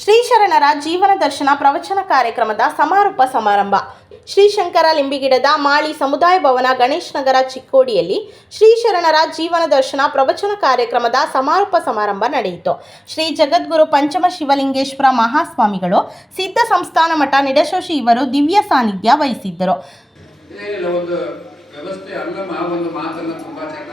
ಶ್ರೀ ಶರಣರ ಜೀವನ ದರ್ಶನ ಪ್ರವಚನ ಕಾರ್ಯಕ್ರಮದ ಸಮಾರೋಪ ಸಮಾರಂಭ. ಶ್ರೀಶಂಕರ ಲಿಂಬಿಗಿಡದ ಮಾಳಿ ಸಮುದಾಯ ಭವನ ಗಣೇಶ್ ನಗರ ಚಿಕ್ಕೋಡಿಯಲ್ಲಿ ಶ್ರೀ ಶರಣರ ಜೀವನ ದರ್ಶನ ಪ್ರವಚನ ಕಾರ್ಯಕ್ರಮದ ಸಮಾರೋಪ ಸಮಾರಂಭ ನಡೆಯಿತು. ಶ್ರೀ ಜಗದ್ಗುರು ಪಂಚಮ ಶಿವಲಿಂಗೇಶ್ವರ ಮಹಾಸ್ವಾಮಿಗಳು, ಸಿದ್ಧ ಸಂಸ್ಥಾನ ಮಠ ನಿಡಶೋಶಿ ಇವರು ದಿವ್ಯ ಸಾನ್ನಿಧ್ಯ ವಹಿಸಿದ್ದರು.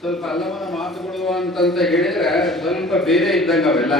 ಸ್ವಲ್ಪ ಅಲ್ಲಮನ ಮಾತುಗಳು ಅಂತಂತ ಹೇಳಿದ್ರೆ ಸ್ವಲ್ಪ ಬೇರೆ ಇದ್ದಂಗೆ ಅವೆಲ್ಲ.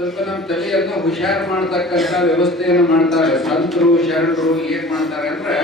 ಸ್ವಲ್ಪ ನಮ್ಮ ತಲೆಯನ್ನು ಹುಷಾರು ಮಾಡ್ತಕ್ಕಂಥ ವ್ಯವಸ್ಥೆಯನ್ನು ಮಾಡ್ತಾರೆ. ಸಂತರು, ಶರಣರು ಏನ್ ಮಾಡ್ತಾರೆ ಅಂದ್ರೆ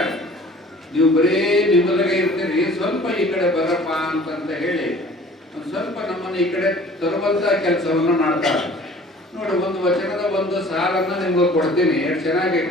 ನೀವು ಬರೀ ನಿಮ್ಮಲ್ಲಿಗೆ ಇರ್ತೀರಿ, ಸ್ವಲ್ಪ ಈ ಕಡೆ ಬರಪ್ಪ ಅಂತಂತ ಹೇಳಿ ಸ್ವಲ್ಪ ನಮ್ಮನ್ನ ಈ ಕಡೆ ತರುವಂತ ಕೆಲಸವನ್ನ ಮಾಡ್ತಾರೆ. ನೋಡಿ, ಒಂದು ವಚನದ ಒಂದು ಸಾಲನ್ನ ನಿಮ್ಗೆ ಕೊಡ್ತೀನಿ. ಎಷ್ಟು ಚೆನ್ನಾಗಿ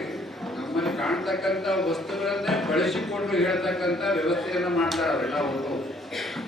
ನಮ್ಮಲ್ಲಿ ಕಾಣ್ತಕ್ಕಂಥ ವಸ್ತುಗಳನ್ನೇ ಬಳಸಿಕೊಂಡು ಹೇಳ್ತಕ್ಕಂಥ ವ್ಯವಸ್ಥೆಯನ್ನ ಮಾಡ್ತಾರೆ ಅವೆಲ್ಲ ಅವರು.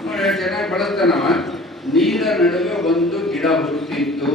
ನೋಡಿ ಚೆನ್ನಾಗಿ ಬಳಸ್ತಾನವ? ನೀರ ನಡುವೆ ಒಂದು ಗಿಡ ಹುಟ್ಟಿತ್ತು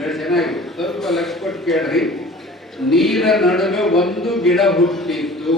ಎಷ್ಟು ಚೆನ್ನಾಗಿ ಸ್ವಲ್ಪ ಲಕ್ಷ ಕೊಟ್ಟು ಕೇಳ್ರಿ. ನೀರ ನಡುವೆ ಒಂದು ಗಿಡ ಹುಟ್ಟಿತ್ತು.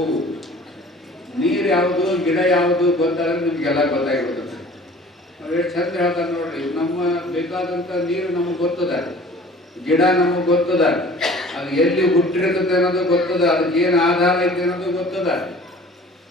ನೀರ್ ಯಾವುದು, ಗಿಡ ಯಾವುದು ಗೊತ್ತಾದ್ರೆ ನಿಮ್ಗೆಲ್ಲ ಗೊತ್ತಾಗಿಬಿಡುತ್ತೆ. ಅದೇ ಚಂದ ಹೇಳ್ತಾರೆ ನೋಡ್ರಿ. ನಮ್ಮ ಬೇಕಾದಂತ ನೀರು ನಮಗೆ ಗೊತ್ತದ. ಗಿಡ ನಮಗೆ ಗೊತ್ತದ. ಅದು ಎಲ್ಲಿ ಹುಟ್ಟಿರ್ತದೆ ಅನ್ನೋದು ಗೊತ್ತದ. ಅದಕ್ಕೆ ಏನು ಆಧಾರ ಐತೆ ಅನ್ನೋದು ಗೊತ್ತದ.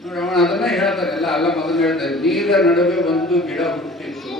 ನೋಡಿ ಅವನು ಅದನ್ನ ಹೇಳ್ತಾನೆ. ಎಲ್ಲ, ಅಲ್ಲ, ಮೊದಲು ಹೇಳ್ತಾನೆ. ನೀರ ನಡುವೆ ಒಂದು ಗಿಡ ಹುಟ್ಟಿತ್ತು.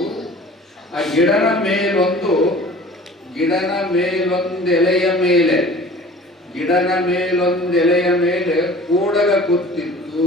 ಆ ಗಿಡನ ಮೇಲೊಂದು ಗಿಡನ ಮೇಲೊಂದೆಲೆಯ ಮೇಲೆ, ಗಿಡನ ಮೇಲೊಂದೆಲೆಯ ಮೇಲೆ ಕೂಡಗ ಕೂತಿತ್ತು.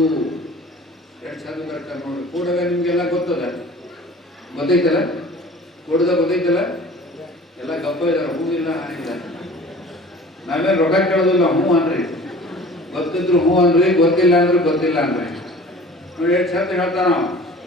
ಎರಡು ಚಂದ ಬರ್ತಾರೆ ನೋಡಿ. ಕೂಡಗ ನಿಮ್ಗೆಲ್ಲ ಗೊತ್ತದ? ಗೊತ್ತೈತಲ್ಲ? ಕೂಡದ ಗೊತ್ತೈತಲ್ಲ? ಎಲ್ಲ ಗಪ್ಪ ಇದಾರೆ. ಹೂ ಇಲ್ಲ ಹಾನಿಲ್ಲ ನಾವೇನು ರೊಕ್ಕ ಕೇಳೋದಿಲ್ಲ, ಹೂ ಅನ್ರಿ. ಗೊತ್ತಿದ್ರು ಹೂ ಅನ್ರಿ, ಗೊತ್ತಿಲ್ಲ ಅಂದ್ರೆ ಗೊತ್ತಿಲ್ಲ ಅನ್ರಿ. ನೋಡಿ, ಎರಡು ಚಂದ ಹೇಳ್ತಾನ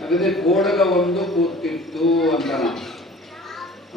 ಅದೇ ಕೂಡಗ ಒಂದು ಕೂತಿತ್ತು ಅಂತ ನೋಡಿ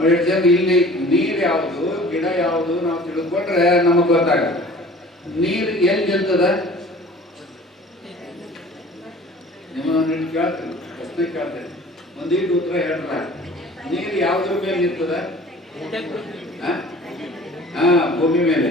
ಎಷ್ಟು ಜನ ಇಲ್ಲಿ ನೀರು ಯಾವುದು, ಗಿಡ ಯಾವುದು ನಾವು ತಿಳ್ಕೊಂಡ್ರೆ ನಮಗೆ ಗೊತ್ತಾಗುತ್ತೆ. ನೀರು ಎಲ್ಲಿ ನಿಲ್ತದ? ನಿಮ್ಮ ಕೇಳ್ತೇನೆ, ಪ್ರಶ್ನೆ ಕೇಳ್ತೇನೆ. ಒಂದೀಟು ಉತ್ತರ ಹೇಳ್ರ ನೀರು ಯಾವ್ದ್ರ ಮೇಲೆ ನಿಂತದ ಹಾ? ಭೂಮಿ ಮೇಲೆ.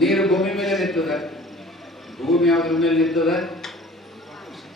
ನೀರು ಭೂಮಿ ಮೇಲೆ ನಿಂತದ ಭೂಮಿ ಯಾವ್ದ್ರ ಮೇಲೆ ನಿಂತದ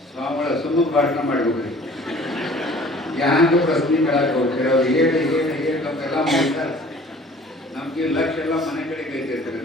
ಸ್ವಾಮಿಗಳ ಸುಮ್ಮನೆ ಭಾಷಣ ಮಾಡ್ಬೇಕ್ರಿ ಯಾಕೆ ಪ್ರಶ್ನೆ ಅವ್ರು ಹೇಳಿ ಹೇಳಿ ಹೇಳಿ ಅಂತೆಲ್ಲ ಮಾಡ್ತಾರೆ. ನಮ್ಗೆ ಲಕ್ಷ ಎಲ್ಲ ಮನೆ ಕಡೆ ಕೈತಿರ್ತಾರೆ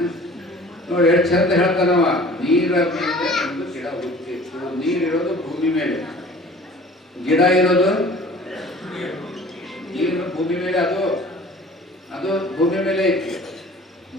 ನೋಡಿ, ಎಷ್ಟು ಚಂದ ಹೇಳ್ತಾನವ ನೀರ ಮೇಲೆ ಒಂದು ಗಿಡ ಹುಟ್ಟಿತ್ತು. ನೀರಿರೋದು ಭೂಮಿ ಮೇಲೆ. ಗಿಡ ಇರೋದು? ನೀರು ಭೂಮಿ ಮೇಲೆ ಅದು ಅದು ಭೂಮಿ ಮೇಲೆ ಐತಿ.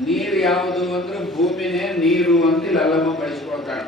ನೀರು ಯಾವುದು ಅಂದ್ರೆ ಭೂಮಿನೇ ನೀರು ಅಂತ ಇಲ್ಲಿ ಅಲ್ಲಮ್ಮ ಬಳಸ್ಕೊಳ್ತಾನೆ.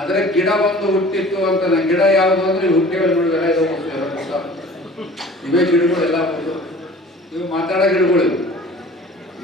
ಅದರ ಗಿಡ ಒಂದು ಹುಟ್ಟಿತ್ತು ಅಂತ ಗಿಡ ಯಾವುದು ಅಂದ್ರೆ ಹುಟ್ಟಿಗಳ. ಇವೇ ಗಿಡಗಳು ಎಲ್ಲ ಹೋಗುದು ಇವು ಮಾತಾಡೋ ಗಿಡಗಳು.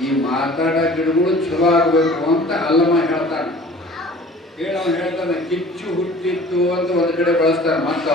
ಈ ಮಾತಾಡೋ ಗಿಡಗಳು ಚಲೋ ಆಗಬೇಕು ಅಂತ ಅಲ್ಲಮ್ಮ ಹೇಳ್ತಾನೆ. ಅವನು ಹೇಳ್ತಾನೆ, ಕಿಚ್ಚು ಹುಟ್ಟಿತ್ತು ಅಂತ ಒಂದು ಕಡೆ ಬಳಸ್ತಾನೆ ಮತ್ತ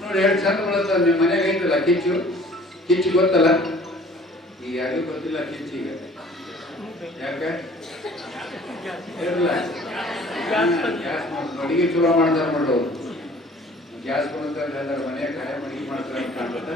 ನೋಡಿ, ಎರಡು ಚಂದ ಬಳಸ್ತಾನೆ ನಿಮ್ಮ ಮನೆಗೆ ಐತಲ್ಲ ಕಿಚ್ಚು? ಕಿಚ್ಚು ಗೊತ್ತಲ್ಲ? ಈಗ ಯಾರಿಗೂ ಗೊತ್ತಿಲ್ಲ ಕಿಚ್ಚಿಗೆ ಯಾಕೆ? ಅಡಿಗೆ ಚಲೋ ಮಾಡ್ತಾರ ನೋಡು. ಗ್ಯಾಸ್ ಬಂದ್ರೆ ಮನೆ ಖಾಯ ಅಡಿಗೆ ಮಾಡ್ತಾರೆ ಅಂತ.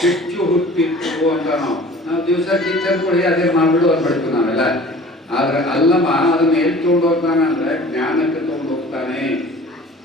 ಕಿಚ್ಚು ಹುಟ್ಟಿತ್ತು ಅಂತ ನಾವು. ನಾವು ದಿವಸ ಕಿಚನ್ ಕೊಡಿ, ಅದೇ ಮಾಡ್ಬಿಡು ಅಂದ್ಬಿಡ್ತೀವಿ ನಾವೆಲ್ಲ. ಆದ್ರೆ ಅಲ್ಲಮ್ಮ, ಅದನ್ನ ಎಲ್ಲಿ ತಗೊಂಡು ಹೋಗ್ತಾನೆ ಅಂದ್ರೆ ಜ್ಞಾನಕ್ಕೆ ತಗೊಂಡು ಹೋಗ್ತಾನೆ.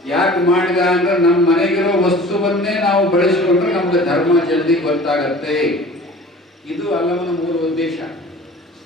ಯಾಕೆ ಮಾಡಿದ ಅಂದ್ರೆ ನಮ್ಮ ಮನೆಗಿರೋ ವಸ್ತುವನ್ನೇ ನಾವು ಬಳಸಿಕೊಂಡ್ರೆ ನಮ್ಗೆ ಧರ್ಮ ಜಲ್ದಿ ಗೊತ್ತಾಗತ್ತೆ. ಇದು ಅಲ್ಲಮನ ಮೂಲ ಉದ್ದೇಶ.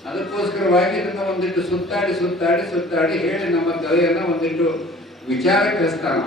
ಅದಕ್ಕೋಸ್ಕರವಾಗಿ ಇದನ್ನ ಒಂದಿಟ್ಟು ಸುತ್ತಾಡಿ ಸುತ್ತಾಡಿ ಸುತ್ತಾಡಿ ಹೇಳಿ ನಮ್ಮ ತಲೆಯನ್ನ ಒಂದಿಟ್ಟು ವಿಚಾರಕ್ಕೆ ಹಸ್ತಾನ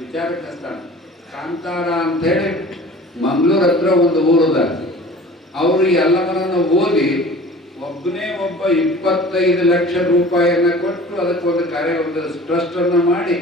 ವಿಚಾರಕ್ಕೆ ಹಸ್ತಾನ ಕಾಂತಾರ ಅಂತ ಹೇಳಿ ಮಂಗಳೂರು ಹತ್ರ ಒಂದು ಊರದ ಅವರು ಈ ಅಲ್ಲಮನನ್ನು ಓದಿ ಒಬ್ಬನೇ ಒಬ್ಬ ಇಪ್ಪತ್ತೈದು ಲಕ್ಷ ರೂಪಾಯಿಯನ್ನ ಕೊಟ್ಟು ಅದಕ್ಕೊಂದು ಕಾರ್ಯ ಒಂದು ಟ್ರಸ್ಟ್ ಅನ್ನ ಮಾಡಿ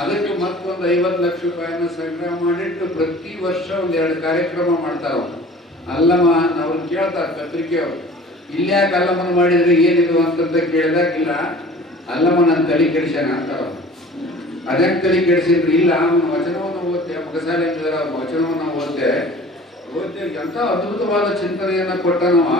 ಅದಕ್ಕೆ ಮತ್ತೊಂದು ಐವತ್ತು ಲಕ್ಷ ರೂಪಾಯಿನ ಸಂಗ್ರಹ ಮಾಡಿಟ್ಟು ಪ್ರತಿ ವರ್ಷ ಒಂದ್ ಎರಡು ಕಾರ್ಯಕ್ರಮ ಮಾಡ್ತಾರ ಅಲ್ಲಮ್ಮ ಅವ್ರು ಕೇಳ್ತಾರೆ ಪತ್ರಿಕೆಯವರು ಯಾಕೆ ಅಲ್ಲಮ್ಮನ ಮಾಡಿದ್ರೆ ಏನಿದು ಅಂತಂತ ಕೇಳಿದಾಗಿಲ್ಲ. ಅಲ್ಲಮ್ಮ ನನ್ನ ತಲೆ ಕೆಡಿಸ್ಯಾನ ಅಂತಾರ. ಅದಕ್ಕೆ ತಲೆ ಕೆಡಿಸಿದ್ರು. ಇಲ್ಲ, ಅವನ ವಚನವನ್ನು ಓದ್ತೆ ಮಗಸಾಲೆ ವಚನವನ್ನ ಓದ್ತೆ ಓದ್ತೆ ಎಂತ ಅದ್ಭುತವಾದ ಚಿಂತನೆಯನ್ನ ಕೊಟ್ಟನವ.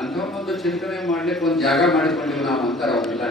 ಅಂತ ಒಂದು ಚಿಂತನೆ ಮಾಡ್ಲಿಕ್ಕೆ ಒಂದು ಜಾಗ ಮಾಡಿಕೊಂಡಿವಿ ನಾವು ಅಂತಾರ ಅವನ್ನೆಲ್ಲ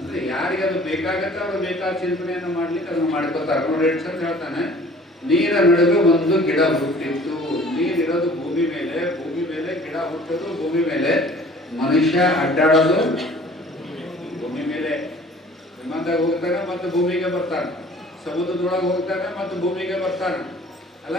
ಅಂದ್ರೆ ಯಾರಿಗೆ ಅದು ಬೇಕಾಗತ್ತೆ ಅವ್ರು ಬೇಕಾದ ಚಿಂತನೆಯನ್ನ ಮಾಡ್ಲಿಕ್ಕೆ ಅದನ್ನ ಮಾಡ್ಕೋತಾರೆ ನೋಡಿ ಎಷ್ಟು ಚಂದ ಹೇಳ್ತಾನೆ, ನೀರ ನಡುವೆ ಒಂದು ಗಿಡ ಹುಟ್ಟಿತ್ತು. ನೀರಿರೋದು ಭೂಮಿ ಮೇಲೆ ಭೂಮಿ ಮೇಲೆ ಗಿಡ ಹುಟ್ಟೋದು ಭೂಮಿ ಮೇಲೆ. ಮನುಷ್ಯ ಅಡ್ಡಾಡೋದು ಭೂಮಿ ಮೇಲೆ. ವಿಮಾನ ವಿಮಾನದಾಗ ಹೋಗ್ತಾನೆ ಮತ್ತು ಭೂಮಿಗೆ ಬರ್ತಾನೆ. ಸಮುದ್ರದೊಳಗೆ ಹೋಗ್ತಾನೆ ಮತ್ತು ಭೂಮಿಗೆ ಬರ್ತಾನೆ. ಅಲ್ಲ,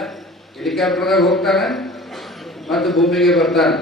ಹೆಲಿಕಾಪ್ಟರ್ದಾಗ ಹೋಗ್ತಾನೆ ಮತ್ತು ಭೂಮಿಗೆ ಬರ್ತಾನೆ.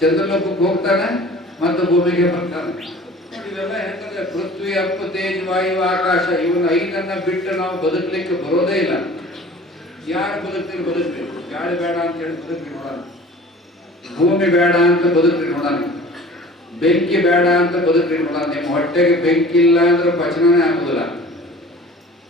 ಚಂದ್ರಲೋಕಕ್ಕೆ ಹೋಗ್ತಾನೆ ಮತ್ತು ಭೂಮಿಗೆ ಬರ್ತಾನೆ. ಇವೆಲ್ಲ ಹೇಳ್ತಾರೆ ಪೃಥ್ವಿ ಅಪ್ಪು, ತೇಜ್, ವಾಯು, ಆಕಾಶ ಇವನ್ನ ಐದನ್ನ ಬಿಟ್ಟು ನಾವು ಬದುಕಲಿಕ್ಕೆ ಬರೋದೇ ಇಲ್ಲ. ಯಾರು ಬದುಕ್ತೀರಿ ಬದುಕ್ಬೇಕು. ಗಾಳಿ ಬೇಡ ಅಂತ ಹೇಳಿ ಬದುಕ್ರಿ ನೋಡೋಣ. ಭೂಮಿ ಬೇಡ ಅಂತ ಬದುಕ್ರಿ ನೋಡೋಣ. ಬೆಂಕಿ ಬೇಡ ಅಂತ ಬದುಕ್ರಿ ನೋಡೋಣ. ನಿಮ್ಮ ಹೊಟ್ಟೆಗೆ ಬೆಂಕಿ ಇಲ್ಲ ಅಂದ್ರೆ ಪಚನನೇ ಆಗುದಿಲ್ಲ.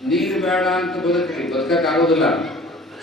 ನೀರು ಬೇಡ ಅಂತ ಬದುಕ್ರಿ ಬದುಕಕ್ ಆಗೋದಿಲ್ಲ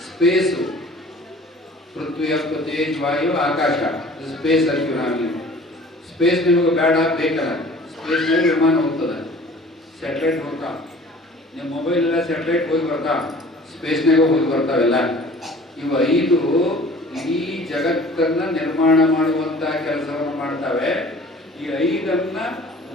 ಸ್ಪೇಸು. ಪೃಥ್ವಿ ಅಪ್ಪ, ತೇಜ್, ವಾಯು, ಆಕಾಶ. ಸ್ಪೇಸ್ ಅಲ್ಲಿ ಸ್ಪೇಸ್ ನಿಮಗೆ ಬೇಡ, ಬೇಕಲ್ಲ. ಸ್ಪೇಸ್ನಾಗ ವಿಮಾನ ಹೋಗ್ತದೆ. ಸ್ಯಾಟಲೈಟ್ ಹೋಗ್ತಾ. ನಿಮ್ಮ ಮೊಬೈಲ್ ಎಲ್ಲ ಸ್ಯಾಟಲೈಟ್ ಹೋಗಿ ಬರ್ತಾ. ಸ್ಪೇಸ್ನಾಗ ಹೋಗಿ ಬರ್ತಾವೆಲ್ಲ. ಇವು ಐದು ಇಡೀ ಜಗತ್ತನ್ನ ನಿರ್ಮಾಣ ಮಾಡುವಂತ ಕೆಲಸವನ್ನು ಮಾಡ್ತವೆ. ಈ ಐದನ್ನ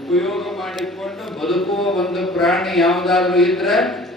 ಉಪಯೋಗ ಮಾಡಿಕೊಂಡು ಬದುಕುವ ಒಂದು ಪ್ರಾಣಿ ಯಾವ್ದಾದ್ರು ಇದ್ರೆ?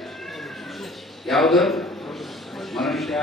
ಯಾವುದು? ಮನುಷ್ಯ.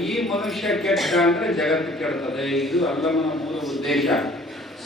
ಈ ಮನುಷ್ಯ ಕೆಟ್ಟ ಅಂದ್ರೆ ಜಗತ್ತು ಕೆಡ್ತದೆ. ಇದು ಅಲ್ಲಮನ ಮೂಲ ಉದ್ದೇಶ.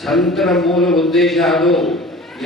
ಸಂತರ ಮೂಲ ಉದ್ದೇಶ ಅದು.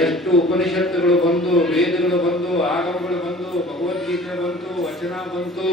ಎಷ್ಟು ಉಪನಿಷತ್ತುಗಳು ಬಂದು, ವೇದಗಳು ಬಂದು, ಆಗಮಗಳು ಬಂದು, ಭಗವದ್ಗೀತೆ ಬಂತು ವಚನ ಬಂತು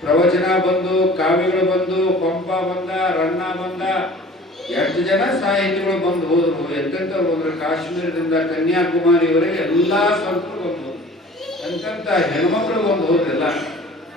ಪ್ರವಚನ ಬಂದು, ಕಾವ್ಯಗಳು ಬಂದು, ಪಂಪ ಬಂದ, ರನ್ನ ಬಂದ ಎಷ್ಟು ಜನ ಸಾಹಿತಿಗಳು ಬಂದು ಹೋದ್ರು. ಎಂತೆಂಥವ್ರು ಬಂದರು? ಕಾಶ್ಮೀರದಿಂದ ಕನ್ಯಾಕುಮಾರಿವರೆಗೆ ಎಲ್ಲಾ ಸಂತರು ಬಂದು ಎಂತೆಂಥ ಹೆಣ್ಮಕ್ಳು ಬಂದು ಹೋದ್ರಲ್ಲ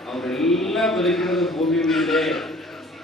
ಅವರೆಲ್ಲ ಬದುಕಿರೋದು ಭೂಮಿ ಮೇಲೆ.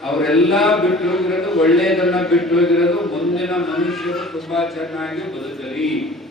ಅವರೆಲ್ಲ ಬಿಟ್ಟು ಹೋಗಿರೋದು, ಒಳ್ಳೆಯದನ್ನ ಬಿಟ್ಟು ಹೋಗಿರೋದು, ಮುಂದಿನ ಮನುಷ್ಯರು ತುಂಬಾ ಚೆನ್ನಾಗಿ ಬದುಕಲಿ.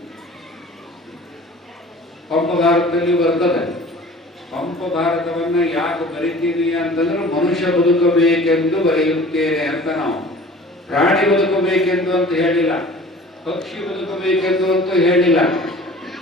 ಪಂಪ ಭಾರತದಲ್ಲಿ ಬರ್ತದೆ. ಪಂಪ ಭಾರತವನ್ನ ಯಾಕೆ ಬರೀತೀವಿ ಅಂತಂದ್ರೆ ಮನುಷ್ಯ ಬದುಕಬೇಕೆಂದು ಬರೆಯುತ್ತೇನೆ ಅಂತ ನಾವು. ಪ್ರಾಣಿ ಬದುಕಬೇಕೆಂದು ಅಂತ ಹೇಳಿಲ್ಲ. ಪಕ್ಷಿ ಬದುಕಬೇಕೆಂದು ಅಂತ ಹೇಳಿಲ್ಲ.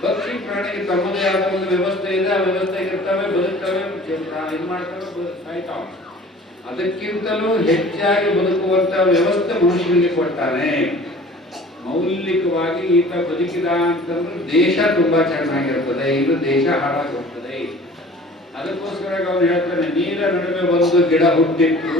ಪಕ್ಷಿ ಪ್ರಾಣಿಗೆ ತಮ್ಮದೇ ಆದ ಒಂದು ವ್ಯವಸ್ಥೆ ಇದೆ, ಆ ವ್ಯವಸ್ಥೆಗೆ ಇರ್ತವೆ, ಬದುಕ್ತವೆ ಇದು ಮಾಡ್ತವೆ ಸಾಯ್ತಾವೆ. ಅದಕ್ಕಿಂತಲೂ ಹೆಚ್ಚಾಗಿ ಬದುಕುವಂತ ವ್ಯವಸ್ಥೆ ಮನುಷ್ಯನಿಗೆ ಕೊಡ್ತಾನೆ. ಮೌಲಿಕವಾಗಿ ಈತ ಬದುಕಿದ ಅಂತಂದ್ರೆ ದೇಶ ತುಂಬಾ ಚೆನ್ನಾಗಿರ್ತದೆ ಇನ್ನು ದೇಶ ಹಾಳಾಗಿ ಹೋಗ್ತದೆ ಅದಕ್ಕೋಸ್ಕರ ಅವನು ಹೇಳ್ತಾನೆ, ನೀರ ನಡುವೆ ಒಂದು ಗಿಡ ಹುಟ್ಟಿತ್ತು.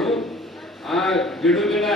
ಆ ಗಿಡುವಿನ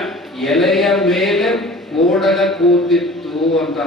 ಎಲೆಯ ಮೇಲೆ ಕೋಡಲ ಕೂತಿತ್ತು ಅಂತ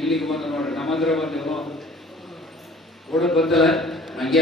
ಇಲ್ಲಿಗೆ ಬಂದು ನೋಡ್ರಿ, ನಮ್ಮ ಹತ್ರ ಕೋಡ ಬಂದಲ್ಲ ಮಂಗ್ಯ?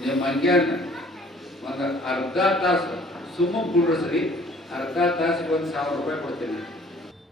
ನೀವು ಮಂಗ್ಯ ಒಂದು ಅರ್ಧ ತಾಸು ಸುಮ್ಮ ಕುಡ್ರಿ ಸರಿ ಅರ್ಧ ತಾಸಿಗೆ ಒಂದು ಸಾವಿರ ರೂಪಾಯಿ ಕೊಡ್ತೀನಿ.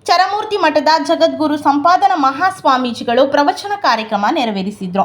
ಚರಮೂರ್ತಿ ಮಠದ ಜಗದ್ಗುರು ಸಂಪಾದನ ಮಹಾಸ್ವಾಮೀಜಿಗಳು ಪ್ರವಚನ ಕಾರ್ಯಕ್ರಮ ನೆರವೇರಿಸಿದ್ರು.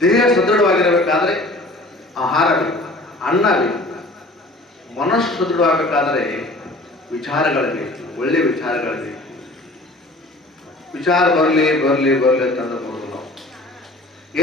ದೇಹ ಸದೃಢವಾಗಿರಬೇಕಾದ್ರೆ ಆಹಾರ ಬೇಕು ಅನ್ನ ಬೇಕು ಮನಸ್ಸು ಸದೃಢವಾಗಬೇಕಾದ್ರೆ ವಿಚಾರಗಳು ಬೇಕು ಒಳ್ಳೆ ವಿಚಾರಗಳು ಬೇಕು. ವಿಚಾರ ಬರಲಿ ಬರಲಿ ಬರಲಿ ಅಂತ ಅಂದ್ಬೋದು ನಾವು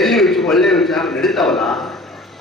ಎಲ್ಲಿ ಒಳ್ಳೆ ವಿಚಾರ ನಡೀತಾವಲ್ಲ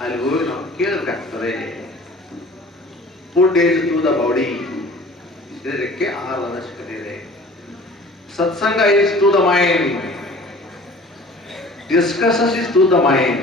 ಅಲ್ಲಿ ಹೋಗಿ ನಾವು ಕೇಳಬೇಕಾಗ್ತದೆ. Food is to the body ಶರೀರಕ್ಕೆ ಆಹಾರದ ಅವಶ್ಯಕತೆ ಇದೆ satsang is to the mind discusses is to the mind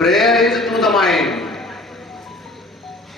prayer is to the mind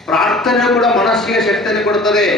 ಪ್ರಾರ್ಥನೆ ಕೂಡ ಮನಸ್ಸಿಗೆ ಶಕ್ತಿಯನ್ನು ಕೊಡುತ್ತದೆ.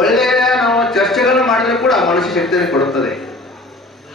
ಒಳ್ಳೆಯ ನಾವು ಚರ್ಚೆಗಳನ್ನು ಮಾಡಿದ್ರೆ ಕೂಡ ಮನಸ್ಸಿಗೆ ಶಕ್ತಿಯನ್ನು ಕೊಡುತ್ತದೆ.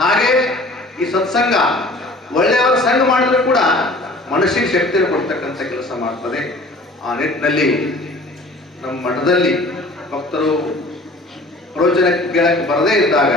ಹಾಗೆ ಈ ಸತ್ಸಂಗ ಒಳ್ಳೆಯವರ ಸಂಘ ಮಾಡಿದ್ರೂ ಕೂಡ ಮನಸ್ಸಿಗೆ ಶಕ್ತಿಯನ್ನು ಕೊಡ್ತಕ್ಕಂಥ ಕೆಲಸ ಮಾಡ್ತದೆ. ಆ ನಿಟ್ಟಿನಲ್ಲಿ ನಮ್ಮ ಮಠದಲ್ಲಿ ಭಕ್ತರು ಪ್ರವಚನ ಕೇಳಕ್ಕೆ ಬರದೇ ಇದ್ದಾಗ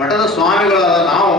ಮಠದ ಸ್ವಾಮಿಗಳಾದ ನಾವು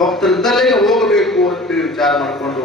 ಭಕ್ತರಿದ್ದಲ್ಲೇ ಹೋಗಬೇಕು ಅಂತ ವಿಚಾರ ಮಾಡಿಕೊಂಡು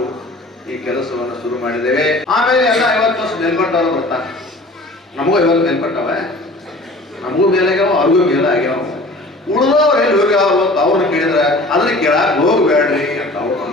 ಈ ಕೆಲಸವನ್ನು ಶುರು ಮಾಡಿದ್ದೇವೆ. ಆಮೇಲೆ ಎಲ್ಲ ಐವತ್ತು ವರ್ಷ ಮೇಲ್ಪಟ್ಟವರು ಬರ್ತಾರೆ. ನಮಗೂ ಐವತ್ತು ಮೇಲ್ಪಟ್ಟವೆ. ನಮಗೂ ಮೇಲಾಗ್ಯಾವ, ಅವ್ರಿಗೂ ಮೇಲೆ ಆಗ್ಯಾವ ಉಳಿದವ್ರು ಎಲ್ಲಿ ಹೋಗ್ಯಾರು ಅಂತ ಅವ್ರನ್ನ ಕೇಳಿದ್ರೆ ಅದನ್ನ ಕೇಳಕ್ ಹೋಗ್ಬೇಡ್ರಿ ಅಂತ ಅವ್ರು.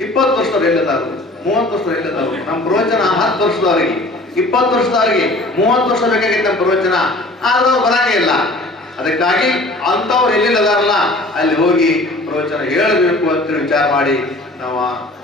ಇಪ್ಪತ್ತು ವರ್ಷದವ್ರು ಎಲ್ಲಿದ್ದಾರೆ ಮೂವತ್ತು ವರ್ಷದವ್ರು ಎಲ್ಲಿದ್ದಾರೆ ನಮ್ಮ ಪ್ರವಚನ ಹತ್ತು ವರ್ಷದವ್ರಿಗೆ. ಇಪ್ಪತ್ತು ವರ್ಷದವ್ರಿಗೆ ಮೂವತ್ತು ವರ್ಷ ಬೇಕಾಗಿತ್ತು ನಮ್ಮ ಪ್ರವಚನ. ಆದ್ರೆ ಅವ್ರು ಬರಂಗೇ ಇಲ್ಲ. ಅದಕ್ಕಾಗಿ ಅಂಥವ್ರು ಎಲ್ಲಿಲ್ಲದಾರಲ್ಲ ಅಲ್ಲಿ ಹೋಗಿ ಪ್ರವಚನ ಹೇಳಬೇಕು ಅಂತ ವಿಚಾರ ಮಾಡಿ ನಾವು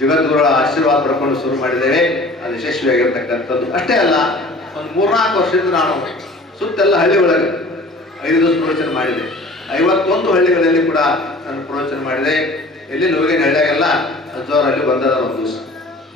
ಜಗದ್ಗುರುಗಳ ಆಶೀರ್ವಾದ ಪಡ್ಕೊಂಡು ಶುರು ಮಾಡಿದ್ದೇವೆ. ಅದು ಯಶಸ್ವಿಯಾಗಿರ್ತಕ್ಕಂಥದ್ದು. ಅಷ್ಟೇ ಅಲ್ಲ, ಒಂದು ಮೂರ್ನಾಲ್ಕು ವರ್ಷದಿಂದ ನಾನು ಸುತ್ತೆಲ್ಲ ಹಳ್ಳಿ ಒಳಗೆ ಪ್ರವಚನ ಮಾಡಿದೆ. ಐವತ್ತೊಂದು ಹಳ್ಳಿಗಳಲ್ಲಿ ಕೂಡ ನಾನು ಪ್ರವಚನ ಮಾಡಿದೆ. ಎಲ್ಲಿ ಲೋಗಿನ ಹಳ್ಳಿಯಾಗೆಲ್ಲ ಅಲ್ಲಿ ಬಂದದ ಒಂದು ದಿವಸ.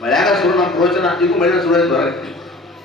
ಮಳೆಯಾಗ ಶುರು, ನಮ್ಮ ಪ್ರವಚನ ಇದು ಮಳೆ ಶುರು ಆಯ್ತು ಬರಕ್ಕೆ.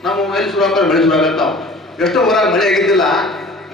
ನಮ್ಮ ಎಲ್ಲಿ ಶುರು ಆಗ್ತಾರೆ, ಮಳೆ ಶುರು ಆಗತ್ತಾವ ಎಷ್ಟೋ ಊರಾಗ ಮಳೆ ಆಗಿದ್ದಿಲ್ಲ,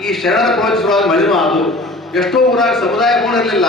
ಈ ಶರಣರ ಪ್ರವಚನ ಶುರುವಾದ ಮಳೆನೂ ಅದು ಎಷ್ಟೋ ಊರಾಗ ಸಮುದಾಯ ಭವನ ಇರಲಿಲ್ಲ,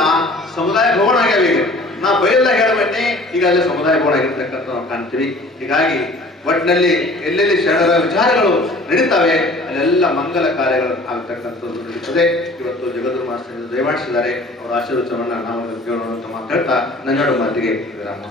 ಸಮುದಾಯ ಭವನ ಆಗ್ಯಾವ ಈಗ. ನಾ ಬೈಲೆಲ್ಲ ಹೇಳಬನ್ನಿ, ಈಗ ಅಲ್ಲಿ ಸಮುದಾಯ ಭವನ ಆಗಿರ್ತಕ್ಕಂಥ ನಾವು ಕಾಣ್ತೀವಿ. ಹೀಗಾಗಿ ಒಟ್ಟಿನಲ್ಲಿ ಎಲ್ಲೆಲ್ಲಿ ಶರಣರ ವಿಚಾರಗಳು ನಡೀತವೆ, ಅಲ್ಲೆಲ್ಲ ಮಂಗಲ ಕಾರ್ಯಗಳು ಆಗ್ತಕ್ಕಂಥದ್ದು ನಡೀತದೆ. ಇವತ್ತು ಜಗದ್ರು ಮಾಸ್ಟರ್ ದಯಮಾಡಿಸಿದ್ದಾರೆ. ಅವರ ಆಶೀರ್ವಚನವನ್ನ ನಾವು ಕೇಳೋಣ ಅಂತ ಮಾತಾಡ್ತಾ ನನ್ನಡು ಮಾತಿಗೆ ವಿರಾಮ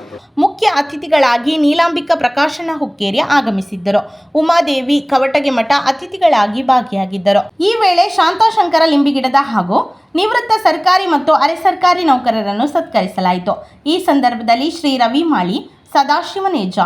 ಮುಖ್ಯ ಅತಿಥಿಗಳಾಗಿ ನೀಲಾಂಬಿಕಾ ಪ್ರಕಾಶನ ಹುಕ್ಕೇರಿ ಆಗಮಿಸಿದ್ದರು. ಉಮಾದೇವಿ ಕವಟಗೆ ಮಠ ಅತಿಥಿಗಳಾಗಿ ಭಾಗಿಯಾಗಿದ್ದರು. ಈ ವೇಳೆ ಶಾಂತಾಶಂಕರ ಲಿಂಬಿಗಿಡದ ಹಾಗೂ ನಿವೃತ್ತ ಸರ್ಕಾರಿ ಮತ್ತು ಅರೆ ಸರ್ಕಾರಿ ನೌಕರರನ್ನು ಸತ್ಕರಿಸಲಾಯಿತು. ಈ ಸಂದರ್ಭದಲ್ಲಿ ಶ್ರೀ ರವಿ ಮಾಳಿ ಸದಾಶಿವನೇಜ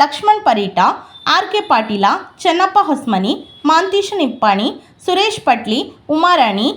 ಲಕ್ಷ್ಮಣ್ ಪರೀಟ, ಆರ್ ಕೆ ಪಾಟೀಲ, ಚೆನ್ನಪ್ಪ ಹೊಸ್ಮನಿ, ಮಾಂತೀಶ ನಿಪ್ಪಾಣಿ, ಸುರೇಶ್ ಪಟ್ಲಿ, ಉಮಾರಾಣಿ,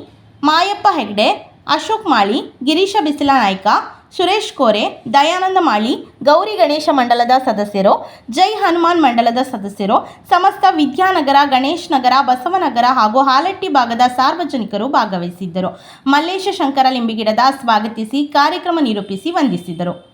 ಮಾಯಪ್ಪ ಹೆಗ್ಡೆ, ಅಶೋಕ್ ಮಾಳಿ, ಗಿರೀಶ ಬಿಸಿಲ ನಾಯ್ಕ ಸುರೇಶ್ ಕೋರೆ, ದಯಾನಂದ ಮಾಳಿ, ಗೌರಿ ಗಣೇಶ ಮಂಡಲದ ಸದಸ್ಯರು, ಜೈ ಹನುಮಾನ್ ಮಂಡಲದ ಸದಸ್ಯರು, ಸಮಸ್ತ ವಿದ್ಯಾನಗರ, ಗಣೇಶ್ ನಗರ, ಬಸವನಗರ ಹಾಗೂ ಹಾಲಟ್ಟಿ ಭಾಗದ ಸಾರ್ವಜನಿಕರು ಭಾಗವಹಿಸಿದ್ದರು. ಮಲ್ಲೇಶ ಶಂಕರ ಲಿಂಬಿಗಿಡದ ಸ್ವಾಗತಿಸಿ ಕಾರ್ಯಕ್ರಮ ನಿರೂಪಿಸಿ ವಂದಿಸಿದರು.